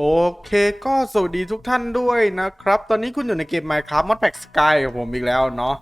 โอเคก็สวัสดีทุกท่านด้วยนะครับ ตอนนี้คุณอยู่ในเกม Minecraft Mod Pack Sky กับผมอีกแล้วเนาะ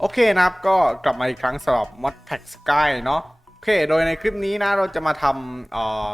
โอเคนะครับก็กลับมาอีกครั้งสำหรับ Mod Pack Sky เนาะโอเค โดยในคลิปนี้นะเราจะมาทำเอ่อ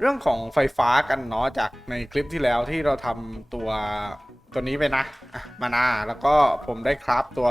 เรื่องของไฟฟ้ากันเนาะจากในคลิปที่แล้วที่เราทำตัวตัวนี้ไปนะมานาแล้วก็ผมได้คราฟตัว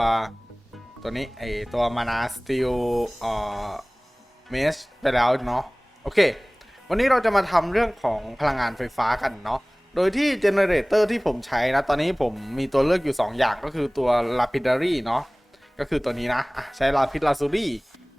ตัวนี้ไอตัวมานาสตีลเอ่อเมชไปแล้วเนาะโอเค วันนี้เราจะมาทำเรื่องของพลังงานไฟฟ้ากันเนาะ โดยที่เจเนเรเตอร์ที่ผมใช้นะ ตอนนี้ผมมีตัวเลือกอยู่ 2 อย่างก็คือตัว Lapidary เนาะ ก็คือตัวนี้นะะใช้ Lapid Lazuli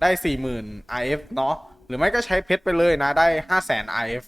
ได้ 40,000 IF เนาะ หรือไม่ก็ใช้เพชรไปเลยนะ ได้ 500,000 IF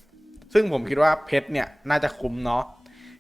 ซึ่งผมคิดว่าเพชรเนี่ย น่าจะคุ้มเนาะ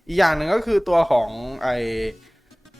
อีกอย่างหนึ่งก็คือตัวของไอ้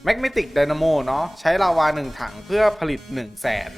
Magnetic Dynamo เนาะ ใช้ลาวา 1 ถังเพื่อผลิต 1 0 0 0 0แสน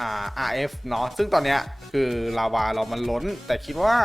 อ่า RF เนาะซึ่งตอนเนี้ยคือลาวาเรามันล้น แต่คิดว่า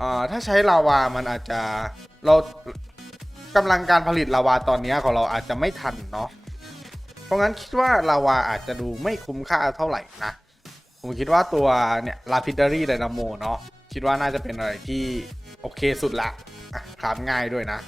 อ่าถ้าใช้ลาวามันอาจจะเรากำลังการผลิตลาวาตอนเนี้ยของเราอาจจะไม่ทันเนาะเพราะงั้นคิดว่าลาวาอาจจะดูไม่คุ้มค่าเท่าไหร่นะผมคิดว่าตัวเนี่ย Lapidary Dynamo เนาะคิดว่าน่าจะเป็นอะไรที่โอเคสุดละอะคราฟง่ายด้วยนะ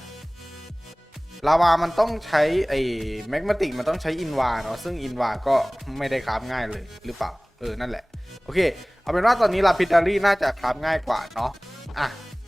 ลาวามันต้องใช้ไอ้แมกมาติกมันต้องใช้อินวาเนาะซึ่งอินวาก็ไม่ได้คราฟง่ายเลยหรือเปล่าเออนั่นแหละ โอเค เอาเป็นว่าตอนนี้ลาพิดารีน่าจะคราฟง่ายกว่าเนาะอะ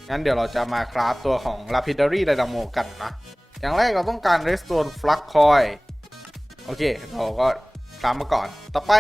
งั้นเดี๋ยวเราจะมาคราฟตัวของลาพิดารีไดนาโมกันนะอย่างแรกเราต้องการ Redstone Flux Coil โอเคเราก็คราฟมาก่อน ต่อไป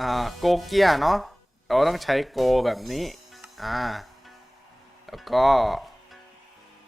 อ่าโกเกียเนาะเราต้องใช้โกแบบนี้อ่าแล้วก็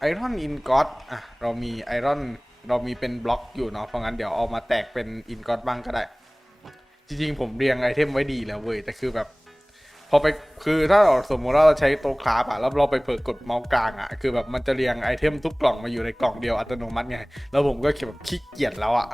ไอรอนอินกอตอะ เรามีไอรอนเรามีเป็นบล็อกอยู่เนาะเพราะงั้นเดี๋ยวเอามาแตกเป็นอินกอตบ้างก็ได้ จริงๆ ผมเรียงไอเทมไว้ดีแล้วเว้ย แต่คือแบบ พอไปคือถ้าเราสมมติว่าเราใช้โต๊ะคราฟอะแล้วเราไปเปิดกดเมาส์กลางอะคือแบบมันจะเรียงไอเทมทุกกล่องมาอยู่ในกล่องเดียวอัตโนมัติไง แล้วผมก็แบบขี้เกียจแล้วอะ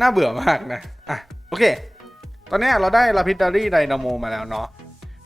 น่าเบื่อมากนะอะโอเค ตอนนี้เราได้ลาพิดารีไดนาโมมาแล้วเนาะ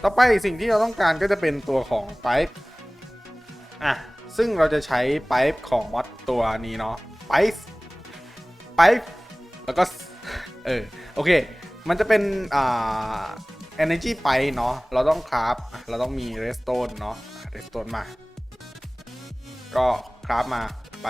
ต่อไปสิ่งที่เราต้องการก็จะเป็นตัวของไ i ป์อะ ซึ่งเราจะใช้ไป์ของมอดตัวนี้เนาะไป์ไป์แล้วก็ เออ โอเค มันจะเป็นอ่า energy ไปเนาะเราต้องคราฟเราต้องมี redstone เนาะ redstone มา ก็คราฟมาไป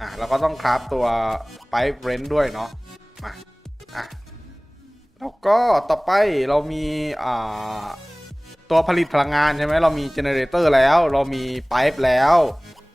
อะเราก็ต้องคราฟตัวไปเรนด้วยเนาะมาอะแล้วก็ต่อไปเรามีอ่า ตัวผลิตพลังงานใช่ไหมเรามีเจเนเรเตอร์แล้ว เรามีไ i ป์แล้ว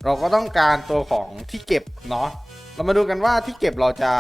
เราก็ต้องการตัวของที่เก็บเนาะเรามาดูกันว่าที่เก็บเราจะ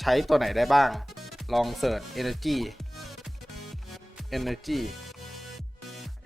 ใช้ตัวไหนได้บ้าง ลองเสิร์ช energy energy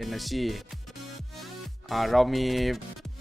energy อ่าเรามี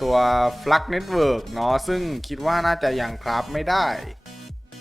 ตัว flux network เนาะซึ่งคิดว่าน่าจะยังคราฟไม่ได้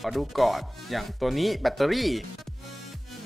ขอดูก่อนอย่างตัวนี้แบตเตอรี่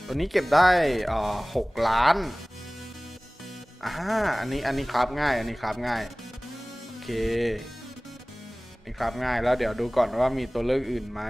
ตัวนี้เก็บได้อ่าหกล้าน อ่าอันนี้อันนี้คราฟง่าย อันนี้คราฟง่าย โอเคอันนี้คราฟง่ายแล้วเดี๋ยวดูก่อนว่ามีตัวเลือกอื่นไหม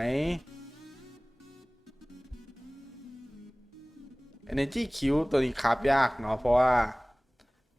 Energy Q ตัวนี้คราฟยากเนาะเพราะว่า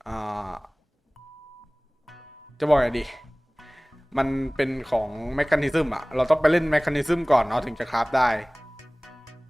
อ่าจะบอกไงดี มันเป็นของแมคคานิซึมอะเราต้องไปเล่นแมคคานิซึมก่อนเนาะถึงจะคราฟได้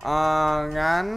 อ่า งั้น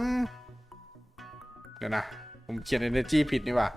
เดี๋ยวนะ ผมเขียน energy ผิดนี่ว่า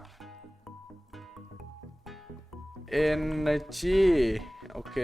energy โอเค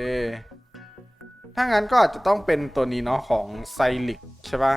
ถ้างั้นก็อาจจะต้องเป็นตัวนี้เนาะของไซลิกใช่ปะ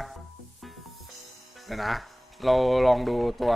เดี๋ยวนะ เราลองดูตัว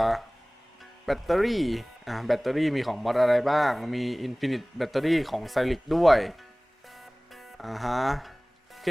แบตเตอรี่ อ่า แบตเตอรี่มีของมอดอะไรบ้าง มี Infinite แบตเตอรี่ของไซลิกด้วย อ่าฮะ โอเค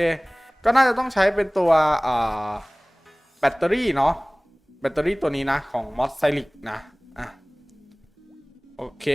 ก็น่าจะต้องใช้เป็นตัว อ่า แบตเตอรี่เนาะ แบตเตอรี่ตัวนี้นะ ของมอสไซลิกนะ อะ โอเค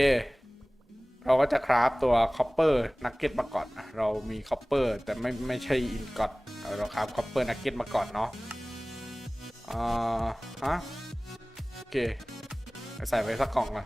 เราก็จะคราฟตัวคอปเปอร์นักเก็ตมาก่อนนะเรามีคอปเปอร์แต่ไม่ไม่ใช่อินกอตเราคราฟคอปเปอร์นักเก็ตมาก่อนเนาะอ่าฮะโอเคใส่ไว้สักกล่องละ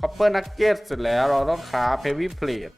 คอปเปอร์นักเก็ตเสร็จแล้วเราต้องคราฟเฮฟวี่เพลท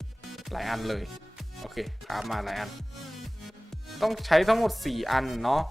หลายอันเลย โอเคคราฟมาหลายอัน ต้องใช้ทั้งหมด 4 อันเนาะ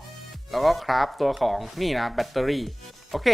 แล้วก็คราฟตัวของนี่นะแบตเตอรี่ โอเค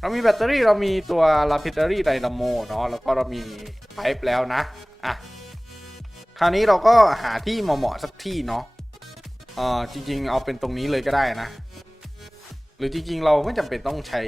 เรามีแบตเตอรี่เรามีตัว Lapidary Dynamo เนาะแล้วก็เรามีไ i ป์แล้วนะอะคราวนี้เราก็หาที่เหมาะๆสักที่เนาะเอ่อจริง ๆ เอาเป็นตรงนี้เลยก็ได้นะ หรือจริง ๆ เราไม่จำเป็นต้องใช้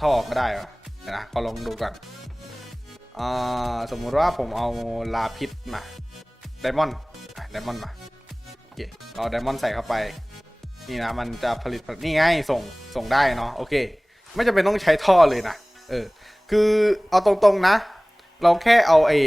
ท่อก็ได้วะเดี๋ยวนะขอลองดูก่อนออ่าสมมุติว่าผมเอาลาพิษมาไดมอนด์ไดมอนด์มาโอเคเราไดมอนด์ใส่เข้าไป นี่นะมันจะผลิตนี่ไงส่งส่งได้เนาะโอเค ไม่จำเป็นต้องใช้ท่อเลยนะเออคือเอาตรงๆนะ เราแค่เอาไอ้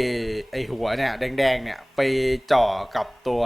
ไอ้หัวเนี่ย แดงๆเนี่ยไปจ่อกับตัว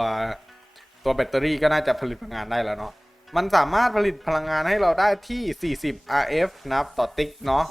ตัวแบตเตอรี่ก็น่าจะผลิตพลังงานได้แล้วเนาะมันสามารถผลิตพลังงานให้เราได้ที่ 40 RF นะครับต่อติ๊กเนาะ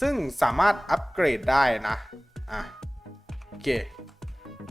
ซึ่งสามารถอัปเกรดได้นะอะโอเค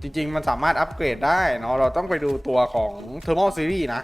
จริงๆ มันสามารถอัปเกรดได้เนาะเราต้องไปดูตัวของ Thermal Series นะ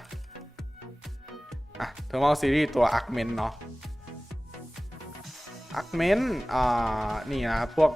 อะ Thermal Series ตัว Augment เนาะ Augment อ่า นี่นะพวก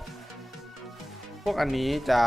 พวกอันนี้จะ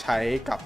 ใช้กับ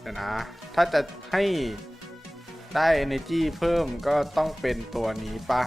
เดี๋ยวนะ ถ้าจะให้ได้ energy เพิ่มก็ต้องเป็นตัวนี้ปะ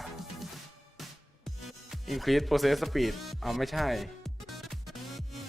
increase process speed เอาไม่ใช่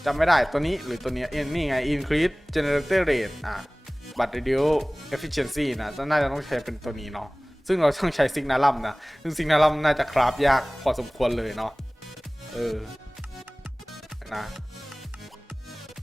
จำไม่ได้ตัวนี้หรือตัวเนี้ยเอ็นนี่ไง increase generator rate อะบัตร reduce efficiency นะน่าจะต้องใช้เป็นตัวนี้เนาะ ซึ่งเราต้องใช้ซิกนาลัมนะ ซึ่งซิกนาลัมน่าจะคราฟยากพอสมควรเลยเนาะ เออ นะ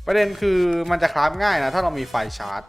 ประเด็นคือมันจะคราฟง่ายนะ ถ้าเรามีไฟชาร์จ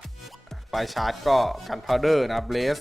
ไฟชาร์จก็กันพาวเดอร์นะเบลส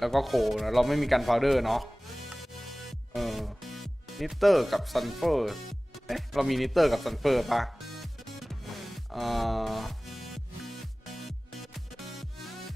แล้วก็โคนะเราไม่มีกันพาวเดอร์เนาะ เออ นิเตอร์กับซันเฟอร์ เอ๊ะ เรามีนิเตอร์กับซันเฟอร์ปะอ่อ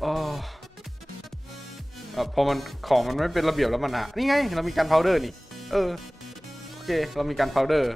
อ๋อ พอมันของมันไม่เป็นระเบียบแล้วมันอะนี่ไง เรามีการพาวเดอร์นี่ เออ โอเค เรามีการพาวเดอร์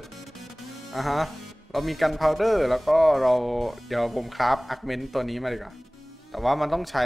อะฮะ เรามีกันพาวเดอร์แล้วก็เราเดี๋ยวผมคราฟอักเมนต์ตัวนี้มาดีกว่า แต่ว่ามันต้องใช้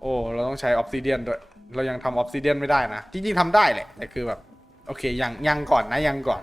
โอ้ เราต้องใช้ออฟซิเดียนด้วย เรายังทำออฟซิเดียนไม่ได้นะ จริงๆทำได้แหละ แต่คือแบบ โอเค ยังยังก่อนนะยังก่อน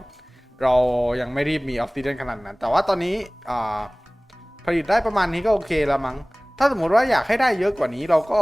เรายังไม่รีบมีออฟซิเดียนขนาดนั้น แต่ว่าตอนนี้อ่าผลิตได้ประมาณนี้ก็โอเคแล้วมั้ง ถ้าสมมติว่าอยากให้ได้เยอะกว่านี้เราก็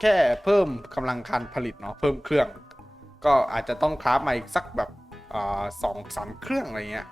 แค่เพิ่มกำลังการผลิตเนาะเพิ่มเครื่อง ก็อาจจะต้องคราฟมาอีกสักแบบสองสามเครื่องอะไรเงี้ย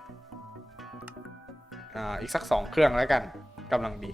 อีกสักสองเครื่องแล้วกันกำลังดี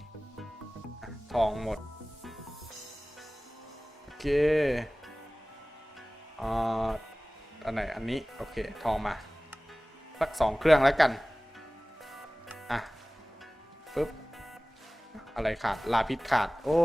ทองหมด โอเคอ่าอันไหนอันนี้ โอเค ทองมา สักสองเครื่องแล้วกัน อะปึ๊บ อะไรขาด ลาพิษขาด โอ้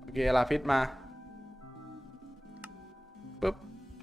โอเค ลาพิษมาปึ๊บ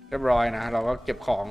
เรียบร้อยนะ เราก็เก็บของ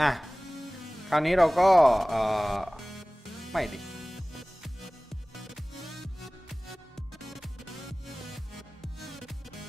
อะ คราวนี้เราก็ เอ่อ ไม่ดิ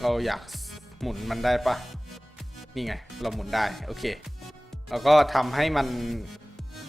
เราอยากหมุนมันได้ปะนี่ไง เราหมุนได้ โอเค แล้วก็ทำให้มัน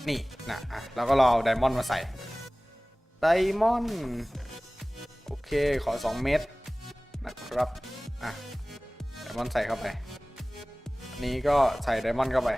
นี่นะอะแล้วก็รอไดมอนด์มาใส่ไดมอนด์โอเคขอ 2 เม็ดนะครับอะไดมอนด์ใส่เข้าไปนี้ก็ใส่ไดมอนด์เข้าไป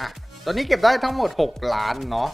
อะตอนนี้เก็บได้ทั้งหมด 6 ล้านเนาะ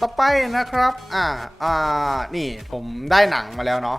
ต่อไปนะครับอ่าอ่านี่ผมได้หนังมาแล้วเนาะ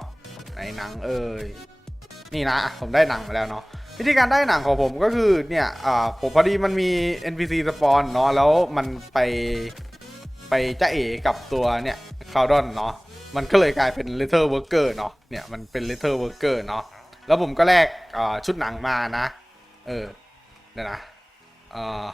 ไหนหนังเอ่ยนี่นะอะผมได้หนังมาแล้วเนาะ วิธีการได้หนังของผมก็คือเนี่ยอ่าผมพอดีมันมี NPC สปอนเนาะแล้วมันไปไปจ้าเอกับตัวเนี่ยคาวดอนเนาะมันก็เลยกลายเป็น Letter Worker เนาะเนี่ยมันเป็น Letter Worker เนาะแล้วผมก็แลกชุดหนังมานะเออเดี๋ยวนะอ่า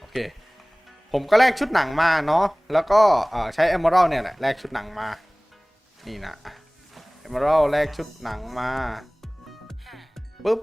โอเคผมก็แลกชุดหนังมาเนาะแล้วก็ใช้ Emerald เนี่ยแหละแลกชุดหนังมานี่นะ Emerald แลกชุดหนังมา ปุ๊บ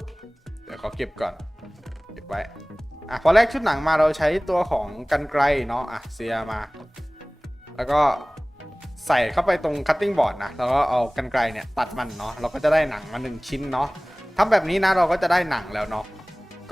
เดี๋ยวขอเก็บก่อน เก็บไว้ อะ พอแลกชุดหนังมาเราใช้ตัวของกันไกลเนาะ อะ เสียมา แล้วก็ใส่เข้าไปตรง cutting board นะ แล้วก็เอากันไกลเนี่ยตัดมันเนาะ เราก็จะได้หนังมาหนึ่งชิ้นเนาะทำแบบนี้นะเราก็จะได้หนังแล้วเนาะ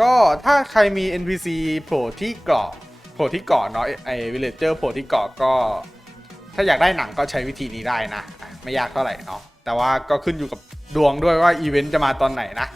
ก็ถ้าใครมี NPC โผล่ที่เกาะโผล่ที่เกาะเนาะ ไอ้ villager โผล่ที่เกาะก็ ถ้าอยากได้หนังก็ใช้วิธีนี้ได้นะ ไม่ยากเท่าไหร่เนาะ แต่ว่าก็ขึ้นอยู่กับดวงด้วยว่าอีเวนต์จะมาตอนไหนนะ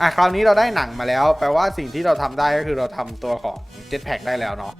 อะคราวนี้เราได้หนังมาแล้ว แปลว่าสิ่งที่เราทำได้ก็คือเราทำตัวของ Jetpack ได้แล้วเนาะ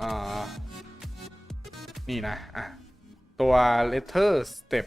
อ่านี่นะอะตัว letter step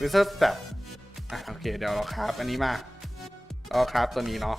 letter step อะโอเคเดี๋ยวเราคราฟอันนี้มาเราคราฟตัวนี้เนาะ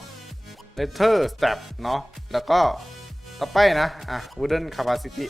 letter step เนาะแล้วก็ต่อไปนะอะ wooden capacity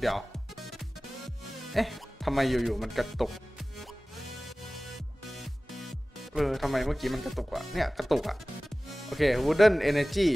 เดี๋ยว เอ๊ะทำไมอยู่ๆมันกระตุก เออทำไมเมื่อกี้มันกระตุกอะเนี่ยกระตุกอะโอเค wooden energy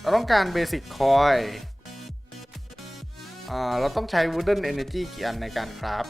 เราต้องการ basic coin อ่า เราต้องใช้ wooden energy กี่อันในการคราฟ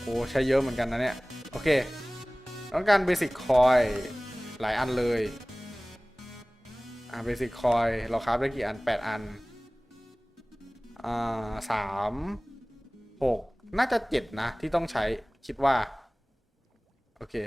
โอ้ใช้เยอะเหมือนกันนะเนี่ย โอเค ต้องการ basic coin หลายอันเลย อ่า basic coin เราคราฟได้กี่อัน 8 อัน อ่าสามหกน่าจะเจ็ดนะที่ต้องใช้คิดว่า โอเค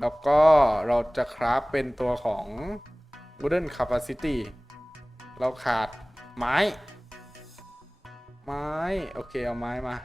แล้วก็เราจะคราฟเป็นตัวของ wooden capacity เราขาดไม้ ไม้ โอเค เอาไม้มา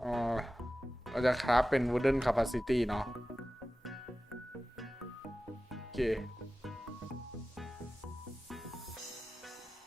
เอ่อเราจะคราฟเป็น wooden capacity เนาะโอเค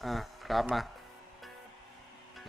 อะ ครับมา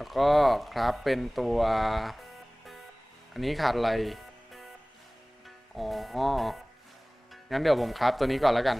แล้วก็ครับเป็นตัว อันนี้ขาดอะไร อ๋อ งั้นเดี๋ยวผมครับตัวนี้ก่อนแล้วกัน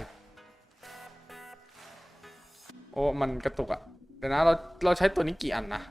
โอ้ มันกระตุกอะเดี๋ยวนะเราเราใช้ตัวนี้กี่อันนะ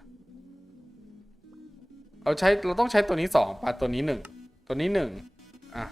เราใช้เราต้องใช้ตัวนี้สองปะตัวนี้หนึ่งตัวนี้หนึ่งอะ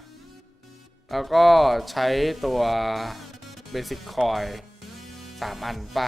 แล้วก็ใช้ตัว basic coin สามอันป่ะ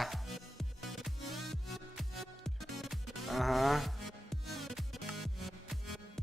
อ่าฮะ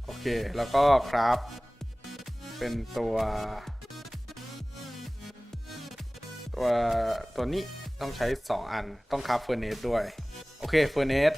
โอเค แล้วก็ครับ เป็นตัว ตัวตัวนี้ต้องใช้ 2 อัน ต้องครับเฟอร์เนสด้วย โอเค เฟอร์เนส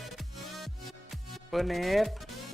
เฟอร์เนส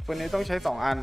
เฟอร์เนสต้องใช้ 2 อัน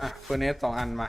อะเฟอร์เนสสองอันมา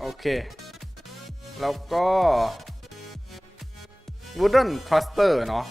โอเค แล้วก็ wooden cluster เนาะ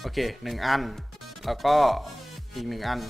โอเคหนึ่งอัน แล้วก็อีกหนึ่งอัน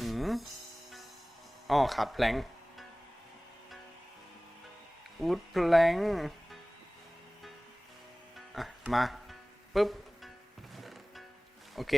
อืมอ๋อขาดแพลง wood plank อะ มาปุ๊บ โอเค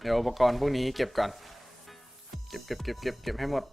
เดี๋ยวอุปกรณ์พวกนี้เก็บก่อน เก็บเก็บเก็บเก็บเก็บให้หมด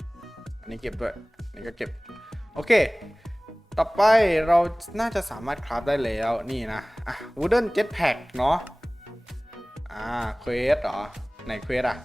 อันนี้เก็บด้วยอันนี้ก็เก็บ โอเค ต่อไปเราน่าจะสามารถคราฟได้แล้วนี่นะ อะ wooden jetpack เนาะ อ่า เควสเหรอ ไหนเควสอะ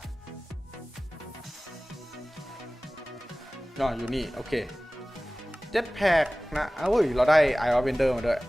อ๋ออยู่นี่ โอเค jetpack นะอ้าวเฮ้ย เราได้ eye of bender มาด้วย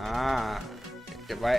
อ่า เก็บไว้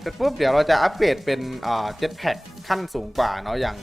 เสร็จปุ๊บ เดี๋ยวเราจะอัปเกรดเป็นอ่า jetpack ขั้นสูงกว่าเนาะอย่าง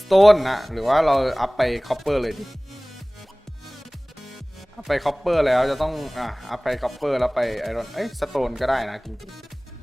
stone นะหรือว่าเราอัพไป copper เลยดิอัพไป copper แล้วจะต้องอะอัพไป copper แล้วไป iron เอ้ย stone ก็ได้นะจริง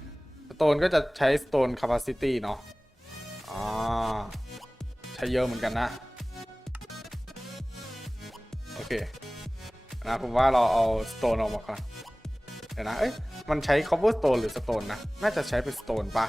ๆ stone ก็จะใช้ stone capacity เนาะอ่าใช้เยอะเหมือนกันนะ โอเค นะผมว่าเราเอา stone ออกมาก่อนเดี๋ยวนะ เอ้ยมันใช้ cobblestone หรือ stone นะ น่าจะใช้เป็น stone ปะ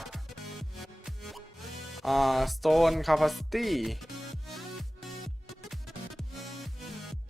อ่า stone capacity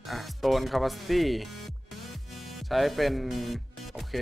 อะ stone capacity ใช้เป็น โอเค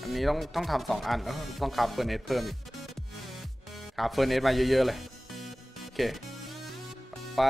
อันนี้ต้องต้องทำสองอันแล้วต้องคราฟเฟอร์เนสเพิ่มอีกคราฟเฟอร์เนสมาเยอะ ๆ เลย โอเค ไป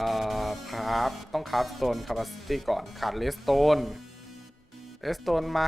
อ่าคราฟต้องคราฟ stone capacity ก่อน ขาด redstone redstone มา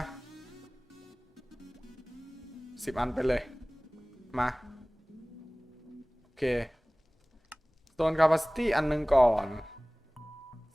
สิบอันไปเลย มา โอเค Stone capacity อันหนึงก่อน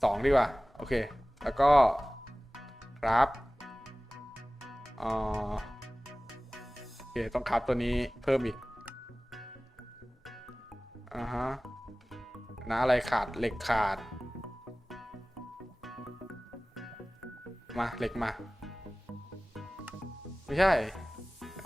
สองดีกว่า โอเค แล้วก็ครับอ่าโอเค ต้องครับตัวนี้เพิ่มอีกอ่าฮะนะอะไรขาดเหล็กขาด มาเหล็กมา ไม่ใช่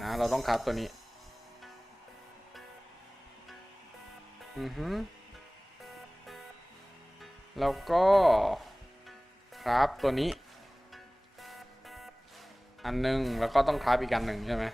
นะเราต้องครับตัวนี้ อือฮึแล้วก็ครับตัวนี้ อันหนึง แล้วก็ต้องครับอีกอันหนึ่งใช่ไหม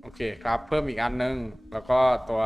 โอเคครับเพิ่มอีกอันหนึง แล้วก็ตัว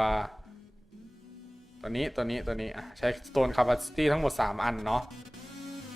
ตัวนี้ตัวนี้ตัวนี้ใช้ stone capacity ทั้งหมด 3 อันเนาะ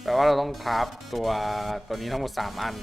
แปลว่าเราต้องคราฟตัวตัวนี้ทั้งหมด 3 อัน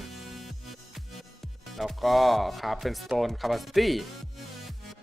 แล้วก็คราฟเป็น stone capacity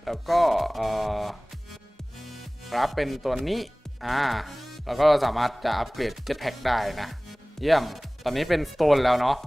แล้วก็ราฟเป็นตัวนี้ อ่า แล้วก็สามารถจะอัปเกรดเจ็ตแพ็กได้นะ เยี่ยม ตอนนี้เป็นสโตนแล้วเนาะ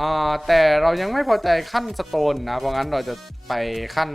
อ่าแต่เรายังไม่พอใจขั้นสโตนนะ เพราะงั้นเราจะไปขั้น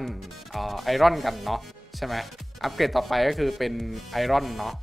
ไอรอนกันเนาะใช่ไหม อัปเกรดต่อไปก็คือเป็นไอรอนเนาะ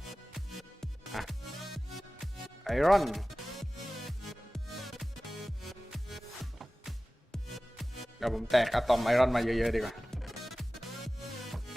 ไอรอนเดี๋ยวผมแตกอะตอมไอรอนมาเยอะ ๆ ดีกว่า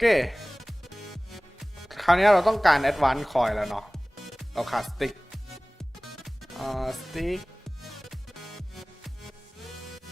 เค คราวนี้เราต้องการ Advanced Coin แล้วเนาะ เราขาดสติ๊กอ่าสติ๊ก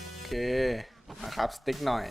โอเคนะครับสติ๊กหน่อย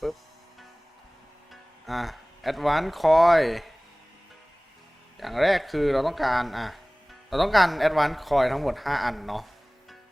ปึ๊บอ่า Advanced Coin อย่างแรกคือเราต้องการอะเราต้องการ Advanced Coin ทั้งหมด 5 อันเนาะ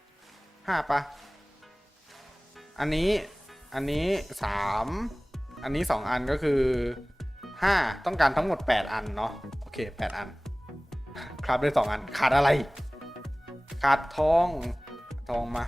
5ปะอันนี้ อันนี้ 3 อันนี้ 2 อันก็คือ 5 ต้องการทั้งหมด 8 อันเนาะโอเค 8 อัน ครับได้2อัน ขาดอะไร ขาดทองทองมา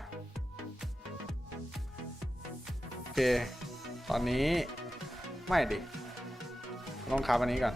โอเค ตอนนี้ไม่ดิต้องครับอันนี้ก่อน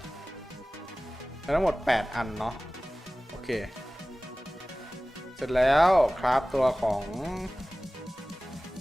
ทั้งหมด 8 อันเนาะโอเค เสร็จแล้วครับตัวของ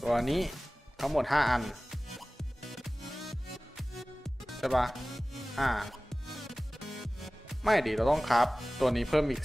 ตัวนี้ทั้งหมด 5 อัน ช่ปะห้าไม่ดิเราต้องครับ ตัวนี้เพิ่มอีก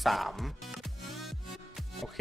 3 โอเค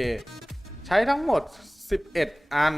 ใช้ทั้งหมด 11 อัน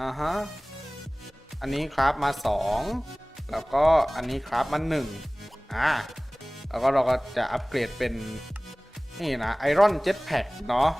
อ่าฮะ อันนี้ครับมา 2 แล้วก็อันนี้ครับมา 1 อ่า แล้วก็เราก็จะอัปเกรดเป็น นี่นะไอรอนเจ็ตแพ็เนาะ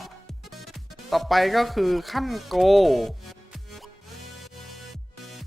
ต่อไปก็คือขั้นโก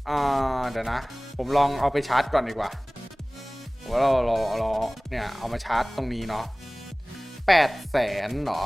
อ่า เดี๋ยวนะ ผมลองเอาไปชาร์จก่อนดีกว่าผมว่าเราเราเราเนี่ยเอามาชาร์จตรงนี้เนาะแปดแสนเหรอ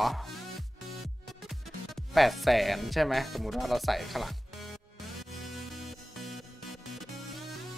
แปดแสนใช่ไหมสมมุติว่าเราใส่ข้างหลัง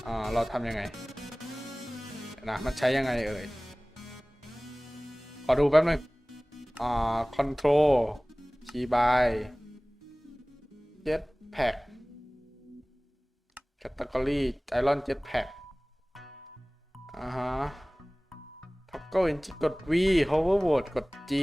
อ่าเราทำยังไงนะมันใช้ยังไงเอ่ย ขอดูแป๊บนึงอ่า control key by jetpack category iron jetpack อ่าฮะ toggle engine กด V hoverboard กด G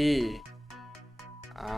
อ่า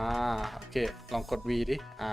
โอเค ลองกด V ดิ อ่า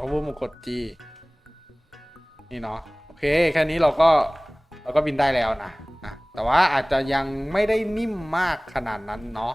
hoverboard กด G นี่เนาะ โอเค แค่นี้เราก็เราก็บินได้แล้วนะนะแต่ว่าอาจจะยังไม่ได้นิ่มมากขนาดนั้นเนาะ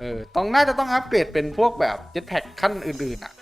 เออ ต้องน่าจะต้องอัปเกรดเป็นพวกแบบ jetpack ขั้นอื่นๆอะ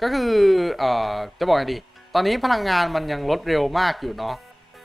ก็คือ เอ่อ จะบอกไงดี ตอนนี้พลังงานมันยังลดเร็วมากอยู่เนาะ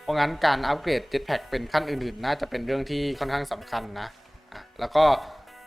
เพราะงั้นการอัปเกรด Jetpack เป็นขั้นอื่นๆ น่าจะเป็นเรื่องที่ค่อนข้างสำคัญนะอะแล้วก็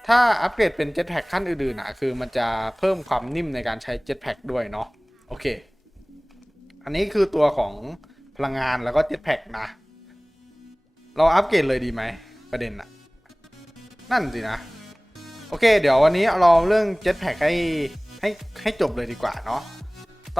ถ้าอัปเกรดเป็น Jetpack ขั้นอื่นๆอะคือมันจะเพิ่มความนิ่มในการใช้ Jetpack ด้วยเนาะ โอเค อันนี้คือตัวของพลังงานแล้วก็ Jetpack นะ เราอัปเกรดเลยดีไหมประเด็นอะนั่นสินะ โอเค เดี๋ยววันนี้เราเรื่อง Jetpack ให้ให้ให้จบเลยดีกว่าเนาะ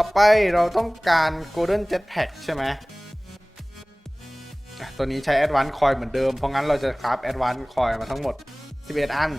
ต่อไปเราต้องการ Golden Jetpack ใช่ไหมตัวนี้ใช้ Advanced Coin เหมือนเดิม เพราะงั้นเราจะคราฟ Advanced Coin มาทั้งหมด 11 อัน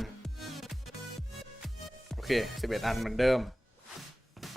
โอเค 11 อันเหมือนเดิม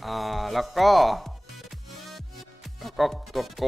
อ่า แล้วก็ แล้วก็ตัวโก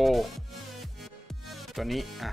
ตัวนี้ อะ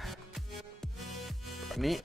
ตัวนี้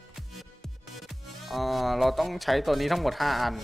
อ่า เราต้องใช้ตัวนี้ทั้งหมด 5 อัน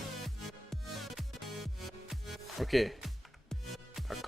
โอเค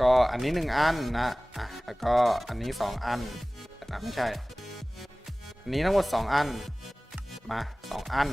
ก็อันนี้หนึ่งอันนะอะแล้วก็อันนี้สองอันนะไม่ใช่ อันนี้ทั้งหมดสองอัน มาสองอัน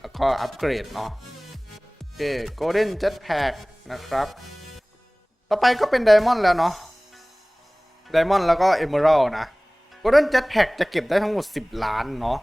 แล้วก็อัปเกรดเนาะโอเค Golden Jetpack นะครับ ต่อไปก็เป็น Diamond แล้วเนาะ Diamond แล้วก็ Emerald นะ Golden Jetpack จะเก็บได้ทั้งหมด 10 ล้านเนาะ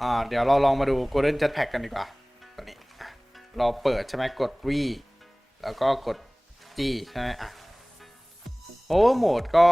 อ่าเดี๋ยวเราลองมาดู Golden Jetpack กันดีกว่าตัวนี้เราเปิดใช่ไหมกด V แล้วก็กด G ใช่ไหมอะโอ้โหมดก็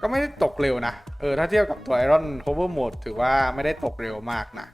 ก็ไม่ได้ตกเร็วนะ เออ ถ้าเทียบกับตัว Iron Hover Mode ถือว่าไม่ได้ตกเร็วมากนะ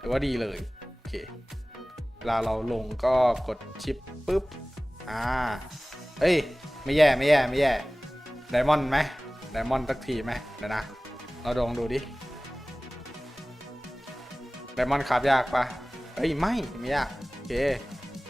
ถือว่าดีเลย โอเค เวลาเราลงก็กดชิปปุ๊บ อ่า เอ้ย ไม่แย่ไม่แย่ไม่แย่ไดมอนด์ไหมไดมอนด์สักทีไหมเดี๋ยวนะ เราลองดูดิไดมอนด์คราบยากปะเอ้ย ไม่ ไม่ยาก โอเค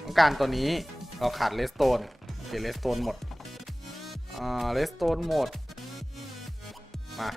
ต้องการตัวนี้เราขาดเลสโตนโอเคเลสโตนหมดอ่าเลสโตนหมด มา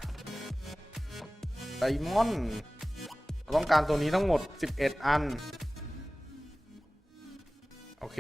ไดมอนด์เราต้องการตัวนี้ทั้งหมด 11 อัน โอเค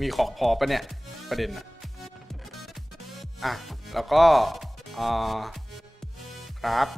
มีของพอปะเนี่ย ประเด็นอะอะ แล้วก็อ่าครับ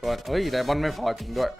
ตัวเอ้ยไดมอนด์ไม่พอจริงด้วย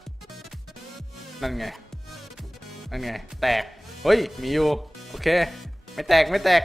นั่นไง นั่นไง แตก เฮ้ย มีอยู่ โอเค ไม่แตกไม่แตก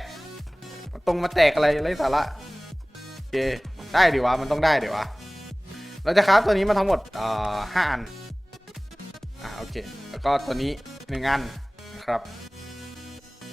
มันตรงมาแตกอะไรไรสาระ โอเค ได้ดิวะ มันต้องได้ดิวะ เราจะคราฟตัวนี้มาทั้งหมดอ่อห้าอัน อ่าโอเค แล้วก็ตัวนี้หนึ่งอันนะครับ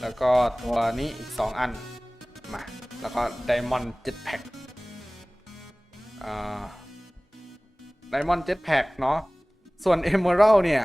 แล้วก็ตัวนี้อีกสองอัน มา แล้วก็ไดมอนด์เจ็ตแพ็คอ่าไดมอนด์เจ็ตแพ็คเนาะส่วนเอเมอรัลเนี่ย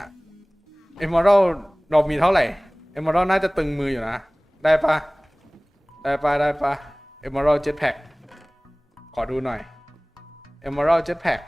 เอเมอรัล เรามีเท่าไหร่เอมอรัลน่าจะตึงมืออยู่นะ ได้ปะได้ปะได้ปะเอมอรัลเจ็ตแพ็คขอดูหน่อยเอมอรัลเจ็ตแพ็ค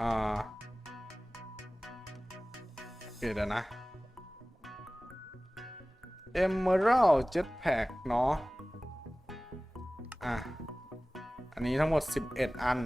อ่าเดี๋ยวนะ Emerald Jetpack เนาะอะอันนี้ทั้งหมด 11 อัน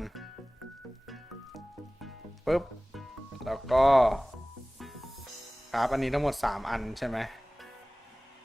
ปึ๊บแล้วก็ ครับ อันนี้ทั้งหมด 3 อันใช่ไหม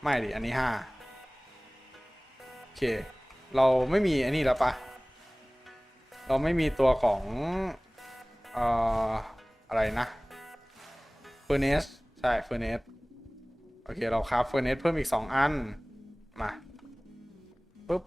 ไม่ดิ อันนี้ 5 โอเค เราไม่มีอันนี้แล้วปะ เราไม่มีตัวของเอ่ออะไรนะ Furnace ใช่ Furnace โอเค เราคราฟ Furnace เพิ่มอีก 2 อัน มาปุ๊บ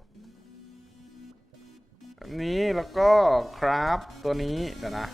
แบบนี้แล้วก็คราฟตัวนี้ เดี๋ยวนะ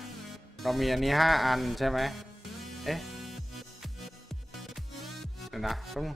เรามีอันนี้ 5 อันใช่ไหมเอ๊ะ เดี๋ยวนะต้อง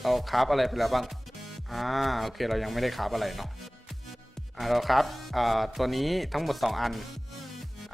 เราคราฟอะไรไปแล้วบ้าง อ่า โอเค เรายังไม่ได้คราฟอะไรเนาะ อ่า เราครับอ่า ตัวนี้ทั้งหมด 2 อัน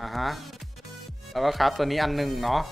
อ่าฮะ แล้วก็ครับตัวนี้อันหนึ่งเนาะ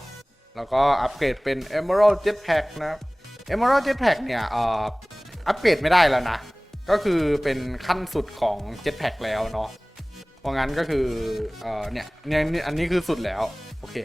แล้วก็อัปเกรดเป็น Emerald Jetpack นะครับ Emerald Jetpack เนี่ยอ่ออัปเกรดไม่ได้แล้วนะ ก็คือเป็นขั้นสุดของ Jetpack แล้วเนาะ เพราะงั้นก็คือเอ่อเนี่ยเนี่ยเนี่ยอันนี้คือสุดแล้ว โอเค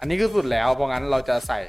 อันนี้คือสุดแล้ว เพราะงั้นเราจะใส่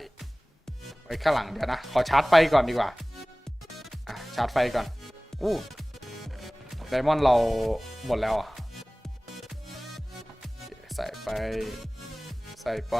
ไว้ข้างหลังเดี๋ยวนะ ขอชาร์จไฟก่อนดีกว่า อะ ชาร์จไฟก่อน อู้ไดมอนด์เราหมดแล้วอะโอเคใส่ไป ใส่ไป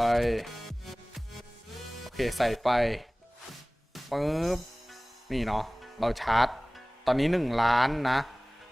โอเค ใส่ไปปึ๊บ นี่เนาะ เราชาร์จ ตอนนี้ 1 ล้านนะ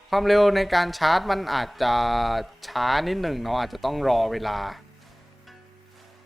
ความเร็วในการชาร์จมันอาจจะช้านิดหนึ่งเนาะ อาจจะต้องรอเวลา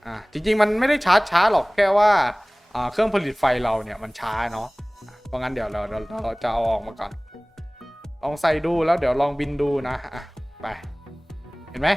อะ จริง ๆ มันไม่ได้ชาร์จช้าหรอก แค่ว่าอ่า เครื่องผลิตไฟเราเนี่ยมันช้าเนาะเพราะงั้นเดี๋ยวเราเราจะเอาออกมาก่อน ลองใส่ดูแล้วเดี๋ยวลองบินดูนะอะไป เห็นไหม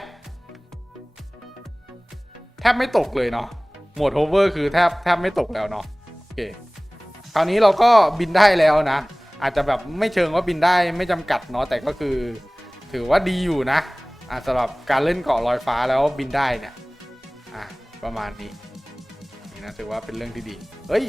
แทบไม่ตกเลยเนาะโหมดโฮเวอร์คือแทบแทบไม่ตกแล้วเนาะโอเคคราวนี้เราก็บินได้แล้วนะ อาจจะแบบไม่เชิงว่าบินได้ไม่จำกัดเนาะแต่ก็คือ ถือว่าดีอยู่นะอะสำหรับการเล่นเกาะลอยฟ้าแล้วบินได้เนี่ยอะประมาณนี้ นะถือว่าเป็นเรื่องที่ดี เฮ้ย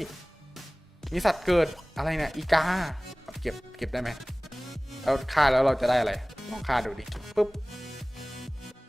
มีสัตว์เกิดอะไรเนี่ยอีกา เก็บเก็บได้ไหมแล้วฆ่าแล้วเราจะได้อะไรลองฆ่าดูดิปุ๊บ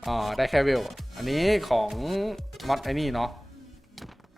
อ๋อได้แค่เวลอันนี้ของมอดไอ้นี่เนาะ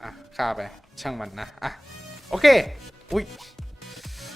อะฆ่าไปช่างมันนะอะโอเค อุ้ย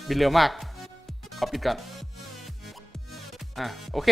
บินเร็วมากขอปิดก่อนอะโอเค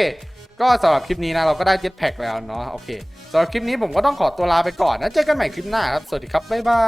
ก็สำหรับคลิปนี้นะเราก็ได้เจ็ตแพ็กแล้วเนาะโอเค สำหรับคลิปนี้ผมก็ต้องขอตัวลาไปก่อนนะเจอกันใหม่คลิปหน้าครับ สวัสดีครับ บ๊ายบา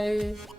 ย